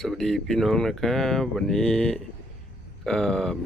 สวัสดีพี่น้องนะครับ วันนี้ก็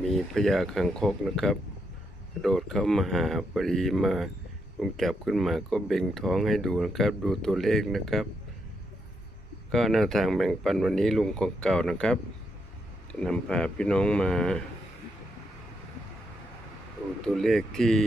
มีพญาคังคกนะครับ กระโดดเข้ามาหาพอดีมาลุงจับขึ้นมาก็เบ่งท้องให้ดูนะครับ ดูตัวเลขนะครับ ก็แนวทางแบ่งปันวันนี้ลุงของเก่านะครับจะนำพาพี่น้องมาดูตัวเลขที่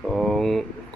ท้อง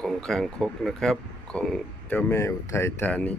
ของคางคกนะครับ ของเจ้าแม่อุทัยธานี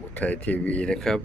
อุทัยทีวีนะครับ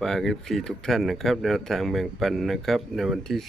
ฝากเอฟซีทุกท่านนะครับ แนวทางแบ่งปันนะครับ ในวันที่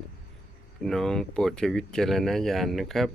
30พี่น้องโปรดใช้วิจารณญาณนะครับ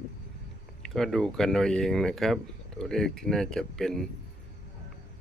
ก็ดูกันเอาเองนะครับ ตัวเลขที่น่าจะเป็น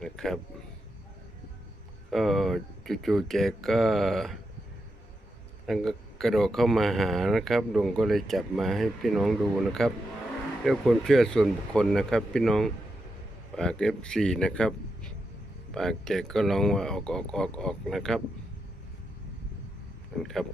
นะครับ ก็จู่ๆแกก็ตั้งก็กระโดดเข้ามาหานะครับลุงก็เลยจับมาให้พี่น้องดูนะครับเรื่องความเชื่อส่วนบุคคลนะครับ พี่น้องฝากเอฟซีนะครับ ปากแกก็ร้องว่าออกออกออกออกนะครับนั่นครับ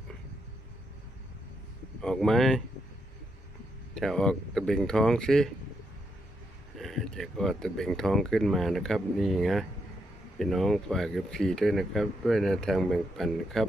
ออกไหมถ้าออกตะเบ่งท้องสิอ่าแกก็ตะเบ่งท้องขึ้นมานะครับ นี่ไงพี่น้องฝากกับพีด้วยนะครับ ด้วยแนวทางแบ่งปันนะครับ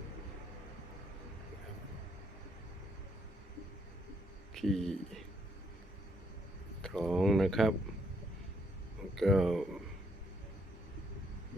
ที่ท้องนะครับแล้วก็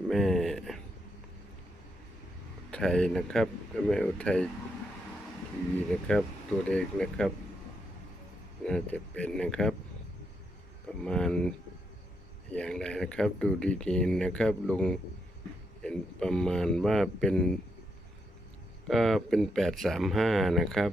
แม่ไทยนะครับแม่อุทัยทีวีนะครับ ตัวเลขนะครับ น่าจะเป็นนะครับ ประมาณอย่างไรนะครับ ดูดีๆนะครับลุงเห็นประมาณว่าเป็นก็เป็นแปดสามห้านะครับ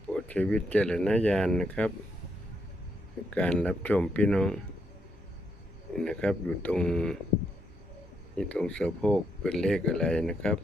โปรดใช้วิจารณญาณนะครับ การรับชมพี่น้องนะครับอยู่ตรง นี่ตรงสะโพกเป็นเลขอะไรนะครับ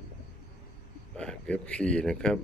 ปากเอฟซีนะครับ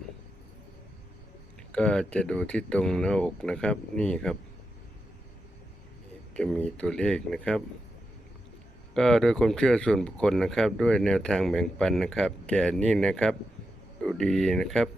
ก็จะดูที่ตรงหน้าอกนะครับ นี่ครับ จะมีตัวเลขนะครับ ก็โดยความเชื่อส่วนบุคคลนะครับ ด้วยแนวทางแบ่งปันนะครับแก่นี่นะครับ ดูดีนะครับ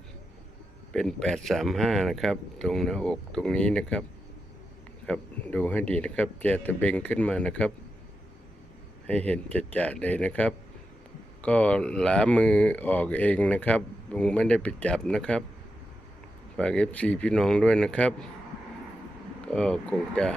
เป็นแปดสามห้านะครับ ตรงหน้าอกตรงนี้นะครับ ครับดูให้ดีนะครับแกตะเบงขึ้นมานะครับ ให้เห็นจัดๆเลยนะครับ ก็หลามือออกเองนะครับลุงไม่ได้ไปจับนะครับฝากเอฟซีพี่น้องด้วยนะครับ ก็คงจะ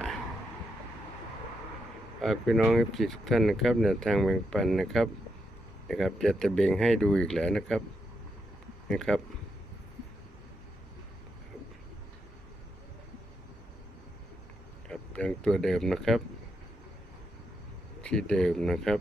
ฝากพี่น้องเอฟซีทุกท่านนะครับแนวทางแบ่งปันนะครับนะครับ จะตะเบงให้ดูอีกแล้วนะครับนะครับครับยังตัวเดิมนะครับ ที่เดิมนะครับ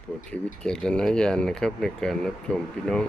โปรดใช้วิจารณญาณนะครับ ในการรับชมพี่น้อง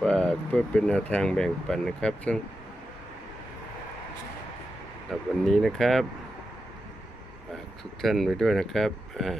ฝากเพื่อเป็นแนวทางแบ่งปันนะครับซึ่งสำหรับวันนี้นะครับฝากทุกท่านไว้ด้วยนะครับอ่า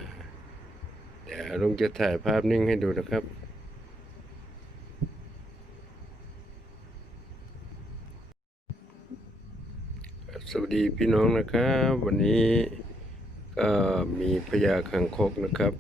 เดี๋ยวลุงจะถ่ายภาพนิ่งให้ดูนะครับ ส วัสดีพี่น้องนะครับ วันนี้ก็มีพญาคังคกนะครับ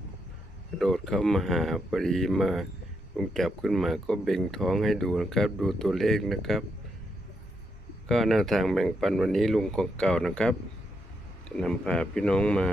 กระโดดเข้ามาหาพอดีมาลุงจับขึ้นมาก็เบ่งท้องให้ดูนะครับ ดูตัวเลขนะครับ ก็แนวทางแบ่งปันวันนี้ลุงของเก่านะครับจะนำพาพี่น้องมา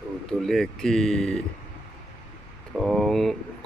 ดูตัวเลขที่ท้อง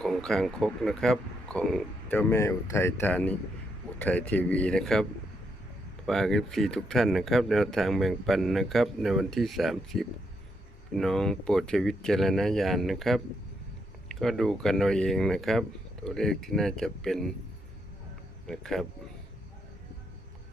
ของคางคกนะครับ ของเจ้าแม่อุทัยธานีอุทัยทีวีนะครับ ฝากเอฟซีทุกท่านนะครับ แนวทางแบ่งปันนะครับ ในวันที่ 30พี่น้องโปรดใช้วิจารณญาณนะครับ ก็ดูกันเอาเองนะครับ ตัวเลขที่น่าจะเป็นนะครับ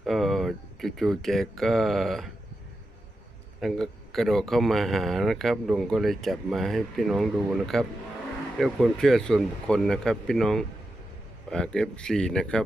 ก็จู่ๆแกก็ตั้งก็กระโดดเข้ามาหานะครับลุงก็เลยจับมาให้พี่น้องดูนะครับเรื่องความเชื่อส่วนบุคคลนะครับ พี่น้องฝากเอฟซีนะครับ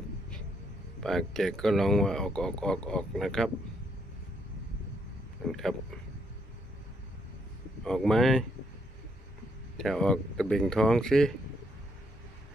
ปากแกก็ร้องว่าออกออกออกออกนะครับนั่นครับ ออกไหมถ้าออกตะเบ่งท้องสิ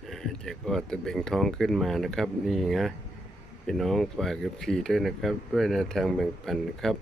อ่าแกก็ตะเบ่งท้องขึ้นมานะครับ นี่ไงพี่น้องฝากกับพีด้วยนะครับ ด้วยแนวทางแบ่งปันนะครับ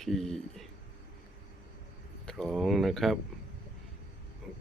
ที่ท้องนะครับ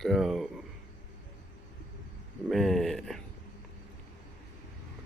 ก็ แม่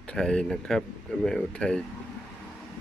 ไทยนะครับแม่อุทัย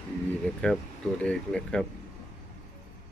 ทีวีนะครับ ตัวเลขนะครับ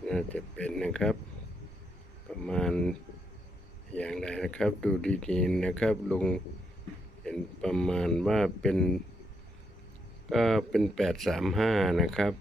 น่าจะเป็นนะครับ ประมาณอย่างไรนะครับ ดูดีๆนะครับลงเห็นประมาณว่าเป็นก็เป็นแปดสามห้านะครับ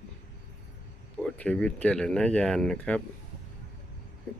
โปรดช้วิตเจรณญญาณนะครับ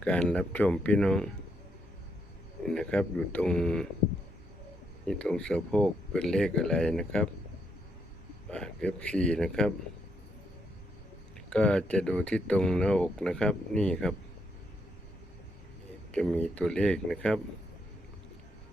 การรับชมพี่น้องนะครับอยู่ตรง นี่ตรงสะโพกเป็นเลขอะไรนะครับปากเอฟซีนะครับ ก็จะดูที่ตรงหน้าอกนะครับ นี่ครับ จะมีตัวเลขนะครับ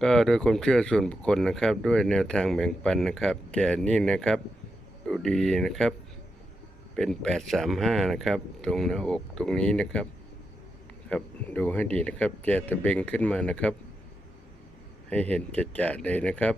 ก็โดยความเชื่อส่วนบุคคลนะครับ ด้วยแนวทางแบ่งปันนะครับ แก่นี่นะครับ ดูดีนะครับ เป็น 835 นะครับ ตรงหน้าอกตรงนี้นะครับ ครับดูให้ดีนะครับ แจตะเบงขึ้นมานะครับ ให้เห็นจัดจเลยนะครับ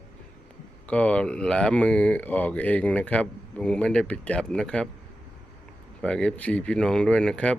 ก็หลามือออกเองนะครับลุงไม่ได้ไปจับนะครับ ฝากเอฟซีพี่น้องด้วยนะครับ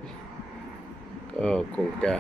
ก็คงจะ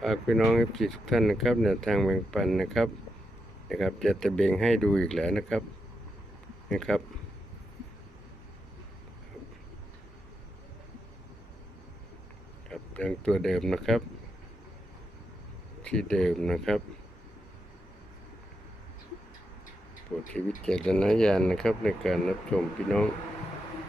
ฝากพี่น้องเอฟซีทุกท่านนะครับแนวทางแบ่งปันนะครับนะครับ จะตะเบงให้ดูอีกแล้วนะครับนะครับครับยังตัวเดิมนะครับ ที่เดิมนะครับโปรดชีวิตเจตนาญาณนะครับ ในการรับชมพี่น้อง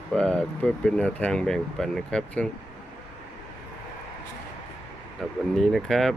ฝากเพื่อเป็นแนวทางแบ่งปันนะครับซึ่งสำหรับวันนี้นะครับ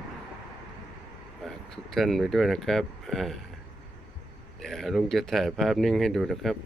ฝากทุกท่านไว้ด้วยนะครับอ่าเดี๋ยวลุงจะถ่ายภาพนิ่งให้ดูนะครับ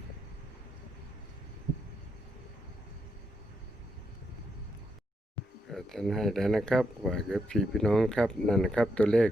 ท่านให้แล้วนะครับฝากเอฟซีพี่น้องครับนั่นนะครับ ตัวเลข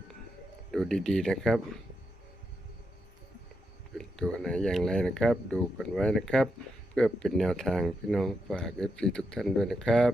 ดูดีๆนะครับเป็นตัวไหนอย่างไรนะครับ ดูกันไว้นะครับ เพื่อเป็นแนวทางพี่น้องฝากเอฟซีทุกท่านด้วยนะครับ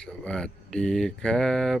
สวัสดีครับ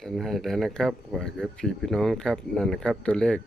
ท่านให้แล้วนะครับฝากเอฟซีพี่น้องครับนั่นนะครับ ตัวเลข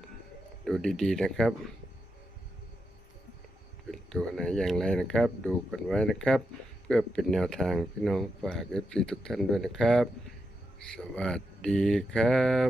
ดูดีๆนะครับ เป็นตัวไหนอย่างไรนะครับ ดูกันไว้นะครับ เพื่อเป็นแนวทางพี่น้องฝากเอฟซีทุกท่านด้วยนะครับ สวัสดีครับ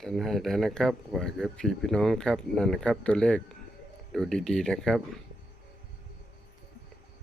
ท่านให้แล้วนะครับฝากเอฟซีพี่น้องครับนั่นนะครับ ตัวเลขดูดีๆนะครับ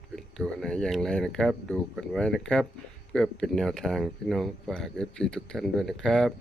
เป็นตัวไหนอย่างไรนะครับ ดูกันไว้นะครับ เพื่อเป็นแนวทางพี่น้องฝากเอฟซีทุกท่านด้วยนะครับ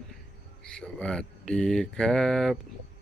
สวัสดีครับ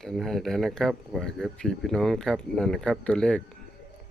ท่านให้แล้วนะครับฝากเอฟซีพี่น้องครับนั่นนะครับ ตัวเลข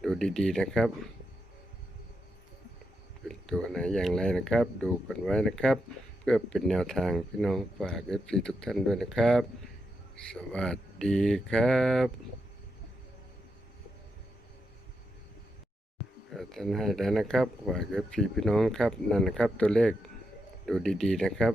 ดูดีๆนะครับ เป็นตัวไหนอย่างไรนะครับ ดูกันไว้นะครับ เพื่อเป็นแนวทางพี่น้องฝากเอฟซีทุกท่านด้วยนะครับ สวัสดีครับท่านให้แล้วนะครับฝากเอฟซีพี่น้องครับนั่นนะครับ ตัวเลขดูดีๆนะครับ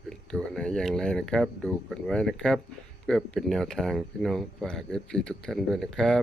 เป็นตัวไหนอย่างไรนะครับ ดูกันไว้นะครับ เพื่อเป็นแนวทางพี่น้องฝากเอฟซีทุกท่านด้วยนะครับ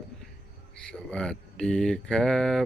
สวัสดีครับ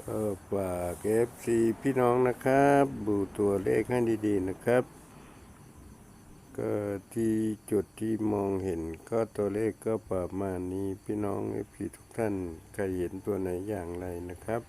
ก็ฝากเอฟซีพี่น้องนะครับดูตัวเลขให้ดีๆนะครับก็ที่จุดที่มองเห็นก็ตัวเลขก็ประมาณนี้พี่น้องเอฟซีทุกท่านใครเห็นตัวไหนอย่างไรนะครับ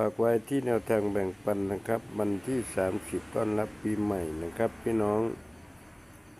ฝากไว้ที่แนวทางแบ่งปันนะครับ วันที่ 30 ต้อนรับปีใหม่นะครับ พี่น้อง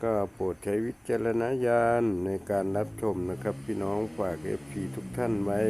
ก็โปรดใช้วิจารณญาณในการรับชมนะครับ พี่น้องฝากเอฟซีทุกท่านไว้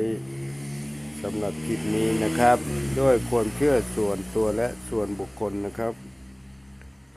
สำหรับคลิปนี้นะครับ ด้วยความเชื่อส่วนตัวและส่วนบุคคลนะครับ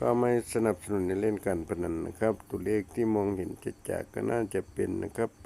ก็ไม่สนับสนุนในเล่นการพนันนะครับ ตัวเลขที่มองเห็นจะจากก็น่าจะเป็นนะครับ 87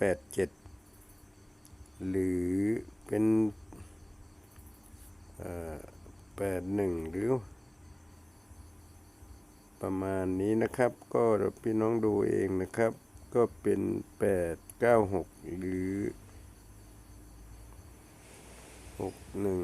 หรือเป็น แปดหนึ่งหรือ ประมาณนี้นะครับ ก็พี่น้องดูเองนะครับ ก็เป็นแปดเก้าหกหรือหกหนึ่ง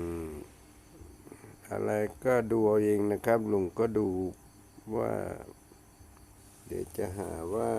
อะไรก็ดูเอาเองนะครับลุงก็ดูว่า เดี๋ยวจะหาว่า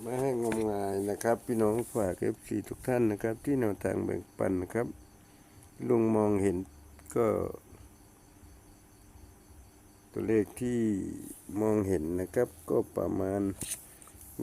ไม่ให้งมงายนะครับ พี่น้องฝากเอฟซีทุกท่านนะครับ ที่แนวทางแบ่งปันนะครับลุงมองเห็น ก็ ตัวเลขที่มองเห็นนะครับ ก็ประมาณ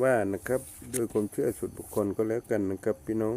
ว่านะครับโดยความเชื่อส่วนบุคคลก็แล้วกันนะครับพี่น้อง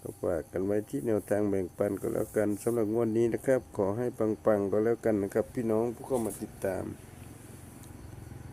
ก็ฝากกันไว้ที่แนวทางแบ่งปันก็แล้วกันสำหรับงวดนี้นะครับ ขอให้ปังๆก็แล้วกันนะครับ พี่น้องผู้เข้ามาติดตาม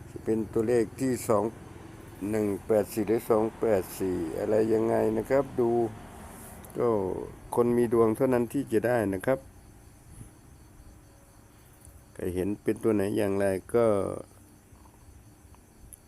จะเป็นตัวเลขที่สองหนึ่งแปดสี่หรือสองแปดสี่อะไรยังไงนะครับ ดู ก็คนมีดวงเท่านั้นที่จะได้นะครับใครเห็นเป็นตัวไหนอย่างไรก็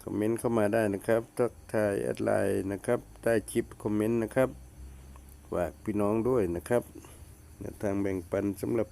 คอมเมนต์เข้ามาได้นะครับ ทักทายแอดไลน์นะครับใต้คลิปคอมเมนต์นะครับฝากพี่น้องด้วยนะครับทางแบ่งปันสำหรับ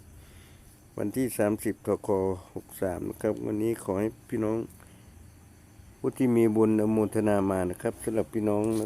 วันที่ 30ทก63 นะครับ วันนี้ขอให้พี่น้องผู้ที่มีบุญอนุโมทนามานะครับสำหรับพี่น้องนะ